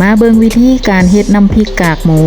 มาเบิงวิธีการเฮ็ดน้ำพริกกากหมู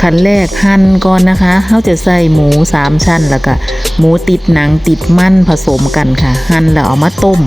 ขั้นแรกหั่นก่อนนะคะเราจะใส่หมูสามชั้นแล้วก็หมูติดหนังติดมันผสมกันค่ะ หั่นแล้วเอามาต้ม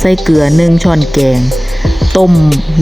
ใส่เกลือหนึ่งช้อนแกง ต้ม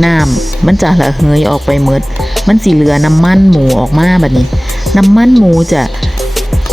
น้ำมันจะระเหยออกไปหมด มันสิเหลือน้ำมันหมูออกมาแบบนี้ น้ำมันหมูจะ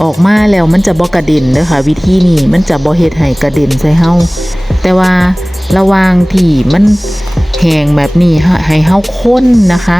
ออกมาแล้วมันจะบ่กระเด็นเด้อค่ะวิธีนี้มันจะบ่เฮ็ดให้กระเด็นใส่เฮาแต่ว่า ระวางที่มันแหงแบบนี้ให้เฮาค้นนะคะ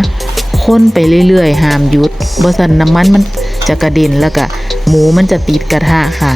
ค้นไปเรื่อยๆห้ามหยุดบ่ซั่นน้ำมันมันจะกระเด็นแล้วก็หมูมันจะติดกระทะค่ะ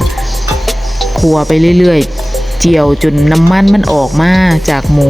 คั่วไปเรื่อยๆ เจียวจนน้ำมันมันออกมาจากหมู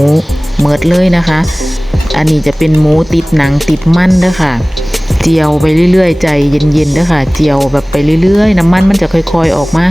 เมิดเลยนะคะ อันนี้จะเป็นหมูติดหนังติดมันเด้อค่ะ เจียวไปเรื่อยๆ ใจเย็นๆเด้อค่ะ เจียวแบบไปเรื่อยๆ น้ำมันมันจะค่อยๆออกมา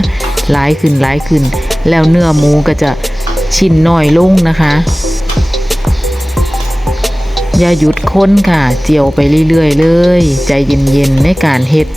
หลายขึ้นหลายขึ้น แล้วเนื้อหมูก็จะ ชิ้นน้อยลงนะคะ อย่าหยุดค้นค่ะ เจียวไปเรื่อยๆเลย ใจเย็นๆในการเฮ็ด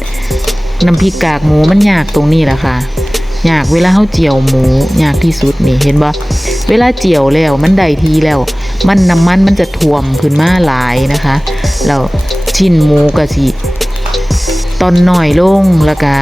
น้ำพริกกากหมูมันยากตรงนี้แหละค่ะยากเวลาเฮาเจียวหมูยากที่สุดนี่เห็นบ่เวลาเจียวแล้วมันได้ทีแล้ว มันน้ำมันมันจะท่วมขึ้นมาหลายนะคะแล้วชิ้นหมูก็สิตอนหน้อยลงแล้วก็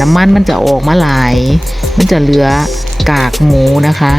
น้ำมันมันจะออกมาหลาย มันจะเหลือ กากหมูนะคะ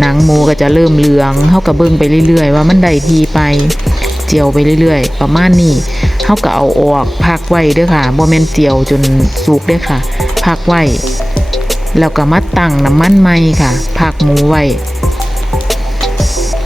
หนังหมูก็จะเริ่มเหลืองเฮาก็เบิ่งไปเรื่อยๆ ว่ามันได้ทีไปเจียวไปเรื่อยๆ ประมาณนี้เฮาก็เอาออกพักไว้ด้อค่ะบ่แม่นเจียวจนสุกด้อค่ะพักไว้แล้วก็มาตั้งน้ำมันใหม่ค่ะพักหมูไว้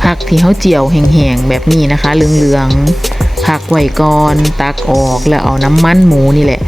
พักที่เขาเจียวแห้งๆแบบนี้นะคะ เหลืองๆพักไว้ก่อนตักออกแล้วเอาน้ำมันหมูนี่แหละ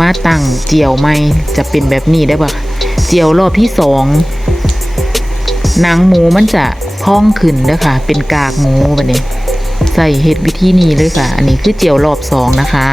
มาตั้งเจียวใหม่จะเป็นแบบนี้ได้ปะ เจียวรอบที่สองหนังหมูมันจะพองขึ้นเด้อค่ะเป็นกากหมูแบบนี้ใส่เห็ดวิธีนี้เลยค่ะ อันนี้คือเจียวรอบสองนะคะ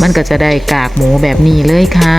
มันก็จะได้กากหมูแบบนี้เลยค่ะ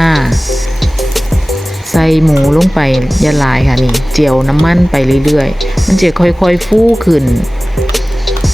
ใส่หมูลงไปยาหลายค่ะนี่ เจียวน้ำมันไปเรื่อยๆ มันจะค่อยๆฟูขึ้น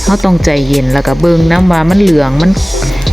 เขาต้องใจเย็นแล้วก็เบิ่งน้ำว่ามันเหลืองมัน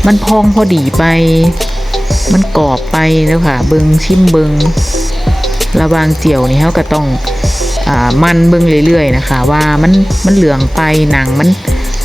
มันพองพอดีไป มันกรอบไปแล้วค่ะ เบิ่งชิมเบิ่ง ระวางเจียวนี่เขาก็ต้องอมันเบิ่งเรื่อยๆนะคะ ว่ามันมันเหลืองไปหนังมัน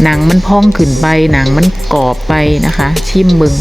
หนังมันพองขึ้นไปหนังมันกรอบไปนะคะ ชิมเบิ่ง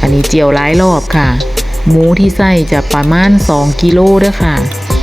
อันนี้เจียวหลายรอบค่ะ หมูที่ใส่จะประมาณ 2กิโลเด้อค่ะ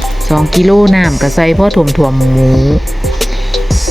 2กิโลน้ำก็ใส่พ่อถ่วมถ่วมหมู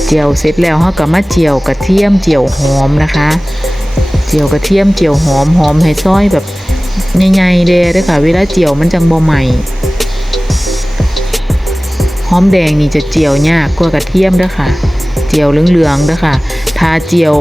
เจียวเสร็จแล้วเฮาก็มาเจียวกระเทียมเจียวหอมนะคะ เจียวกระเทียมเจียวหอมหอมให้ซอยแบบ ใหญ่ๆเด้อเด้อค่ะ เวลาเจียวมันจังบ่ใหม่หอมแดงนี่จะเจียวยากกว่ากระเทียมเด้อค่ะ เจียวเหลืองๆเด้อค่ะถ้าเจียว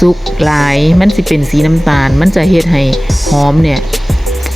สุกหลายมันสิเป็นสีน้ำตาล มันจะเฮ็ดให้หอมเนี่ย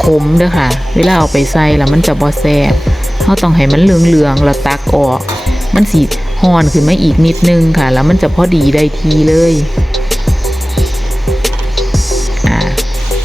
ขมเด้อค่ะ เวลาเอาไปใส่แล้วมันจะบ่แซ่บเฮาต้องให้มันเหลืองๆแล้วตักออก มันสิห่อนขึ้นมาอีกนิดนึงค่ะ แล้วมันจะพอดีได้ทีเลย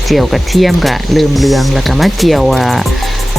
เจียวกระเทียมก็เริ่มเหลืองแล้วก็มาเจียวอ่า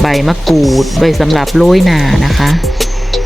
ใบมะกรูดใบสำหรับโรยหน้านะคะ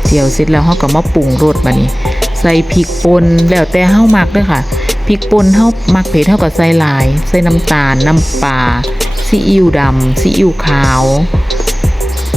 เจียวเสร็จแล้วเฮาก็มาปรุงรสบัดนี้ ใส่พริกป่นแล้วแต่เฮามักเด้อค่ะพริกป่นเฮามักเผ็ดเฮาก็ใส่หลาย ใส่น้ำตาลน้ำปลาซีอิ๊วดำซีอิ๊วขาว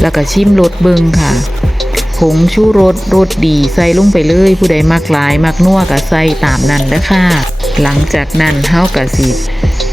แล้วก็ชิมรสเบิงค่ะผงชูรสรสดีใส่ลงไปเลย ผู้ใดมักหลาย มักนัวก็ใส่ตามนั้นเด้อค่ะหลังจากนั้นเฮาก็สิ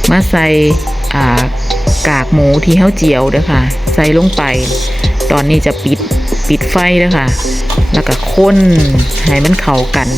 มาใส่ กากหมูที่เฮาเจียวเด้อค่ะ ใส่ลงไป ตอนนี้จะปิดปิดไฟเด้อค่ะ แล้วก็ค้นให้มันเข้ากัน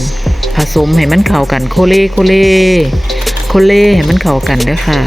ผสมให้มันเข้ากันโคเล่โคเล่โคเล่ให้มันเข้ากันเด้อค่ะ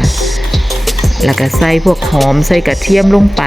แล้วก็ใส่พวกหอมใส่กระเทียมลงไป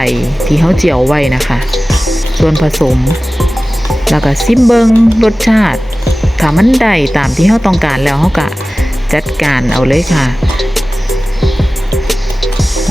ที่เขาเจียวไว้นะคะ ส่วนผสม แล้วก็ซิมเบิงรสชาติถ้ามันได้ตามที่เขาต้องการแล้วเขาก็จัดการเอาเลยค่ะ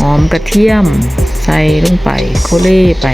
หอมกระเทียม ใส่ลงไปโคเล่ไป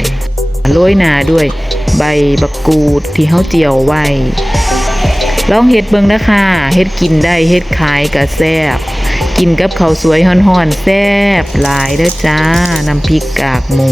โรยหน้าด้วยใบบักกูดที่เขาเจียวไว้ ลองเฮ็ดเบิ่งนะคะเฮ็ดกินได้เฮ็ดขายก็แซ่บกินกับข้าวสวยฮ้อนๆแซ่บหลายเด้อจ้าน้ำพริกกากหมู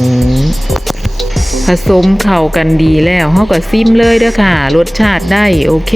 ผสมเข้ากันดีแล้วเฮาก็ซิมเลยเด้อค่ะ รสชาติได้โอเค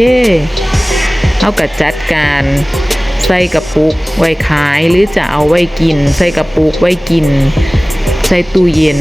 เฮาก็จัดการ ใส่กระปุกไว้ขายหรือจะเอาไว้กิน ใส่กระปุกไว้กิน ใส่ตู้เย็น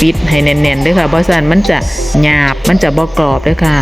ปิดให้แน่นๆด้อค่ะบ่ซั่นมันจะหยาบมันจะบ่กรอบด้อค่ะ